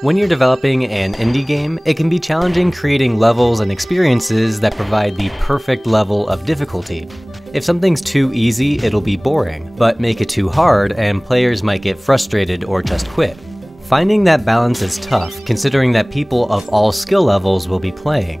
When you're developing an indie game, it can be challenging creating levels and experiences that provide the perfect level of difficulty. If something's too easy, it'll be boring, but make it too hard and players might get frustrated or just quit. Finding that balance is tough, considering that people of all skill levels will be playing.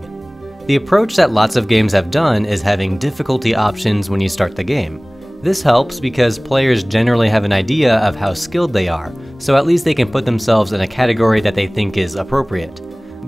The approach that lots of games have done is having difficulty options when you start the game. This helps because players generally have an idea of how skilled they are, so at least they can put themselves in a category that they think is appropriate.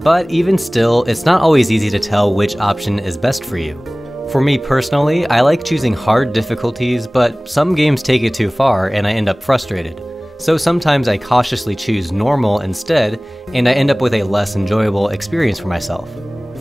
But even still, it's not always easy to tell which option is best for you. For me personally, I like choosing hard difficulties, but some games take it too far and I end up frustrated. So sometimes I cautiously choose normal instead, and I end up with a less enjoyable experience for myself.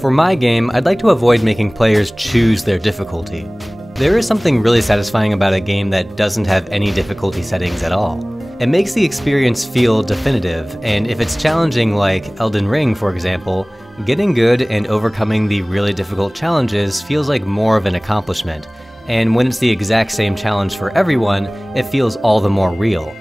For my game, I'd like to avoid making players choose their difficulty. There is something really satisfying about a game that doesn't have any difficulty settings at all. It makes the experience feel definitive, and if it's challenging like Elden Ring for example, getting good and overcoming the really difficult challenges feels like more of an accomplishment, and when it's the exact same challenge for everyone, it feels all the more real.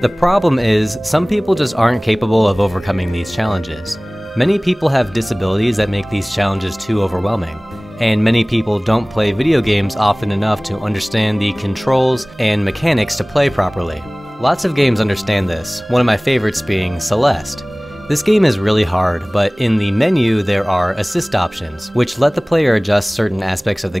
The problem is, some people just aren't capable of overcoming these challenges. Many people have disabilities that make these challenges too overwhelming, and many people don't play video games often enough to understand the controls and mechanics to play properly. Lots of games understand this, one of my favorites being Celeste. This game is really hard, but in the menu there are assist options, which let the player adjust certain aspects of the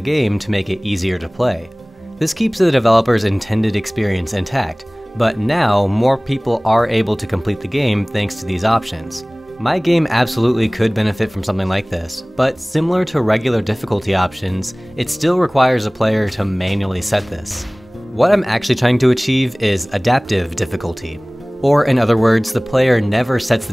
game to make it easier to play. This keeps the developer's intended experience intact, but now more people are able to complete the game thanks to these options. My game absolutely could benefit from something like this, but similar to regular difficulty options, it still requires a player to manually set this. What I'm actually trying to achieve is adaptive difficulty. Or in other words, the player never sets the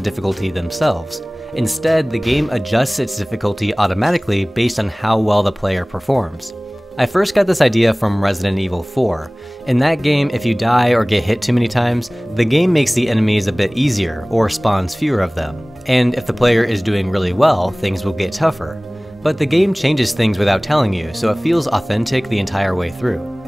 difficulty themselves. Instead, the game adjusts its difficulty automatically based on how well the player performs. I first got this idea from Resident Evil 4. In that game, if you die or get hit too many times, the game makes the enemies a bit easier, or spawns fewer of them. And if the player is doing really well, things will get tougher. But the game changes things without telling you, so it feels authentic the entire way through.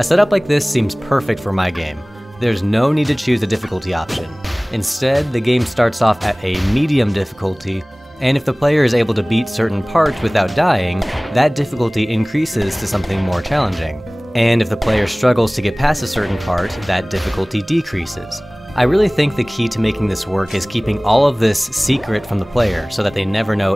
A setup like this seems perfect for my game. There's no need to choose a difficulty option. Instead, the game starts off at a medium difficulty and if the player is able to beat certain parts without dying, that difficulty increases to something more challenging. And if the player struggles to get past a certain part, that difficulty decreases. I really think the key to making this work is keeping all of this secret from the player so that they never know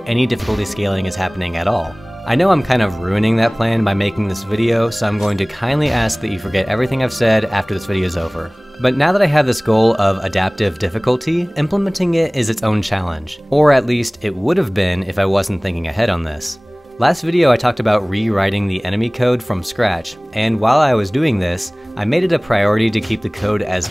any difficulty scaling is happening at all. I know I'm kind of ruining that plan by making this video, so I'm going to kindly ask that you forget everything I've said after this video is over. But now that I have this goal of adaptive difficulty, implementing it is its own challenge. Or at least it would have been if I wasn't thinking ahead on this. Last video I talked about rewriting the enemy code from scratch, and while I was doing this, I made it a priority to keep the code as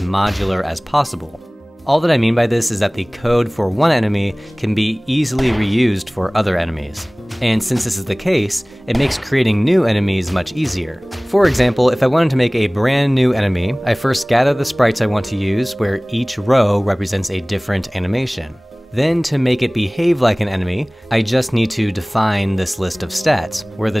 modular as possible. All that I mean by this is that the code for one enemy can be easily reused for other enemies. And since this is the case, it makes creating new enemies much easier. For example, if I wanted to make a brand new enemy, I first gather the sprites I want to use where each row represents a different animation. Then to make it behave like an enemy, I just need to define this list of stats, where the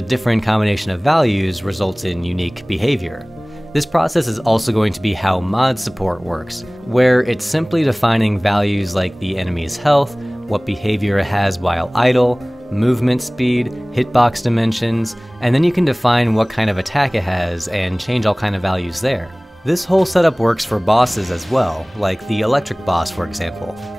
different combination of values results in unique behavior. This process is also going to be how mod support works, where it's simply defining values like the enemy's health, what behavior it has while idle, movement speed, hitbox dimensions, and then you can define what kind of attack it has and change all kind of values there. This whole setup works for bosses as well, like the electric boss for example.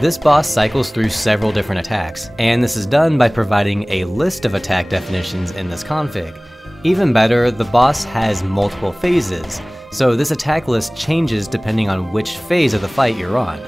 This boss cycles through several different attacks, and this is done by providing a list of attack definitions in this config. Even better, the boss has multiple phases, so this attack list changes depending on which phase of the fight you're on.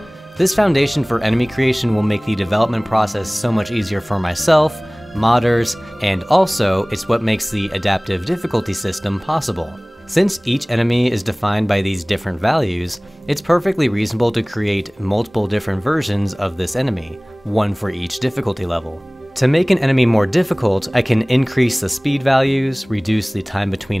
This foundation for enemy creation will make the development process so much easier for myself, modders, and also it's what makes the adaptive difficulty system possible. Since each enemy is defined by these different values, it's perfectly reasonable to create multiple different versions of this enemy, one for each difficulty level. To make an enemy more difficult, I can increase the speed values, reduce the time between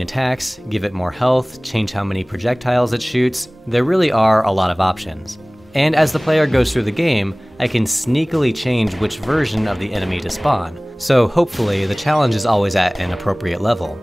attacks, give it more health, change how many projectiles it shoots. There really are a lot of options. And as the player goes through the game, I can sneakily change which version of the enemy to spawn, so hopefully the challenge is always at an appropriate level.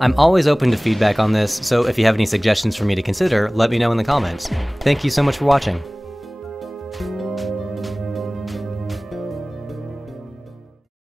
I'm always open to feedback on this, so if you have any suggestions for me to consider, let me know in the comments. Thank you so much for watching.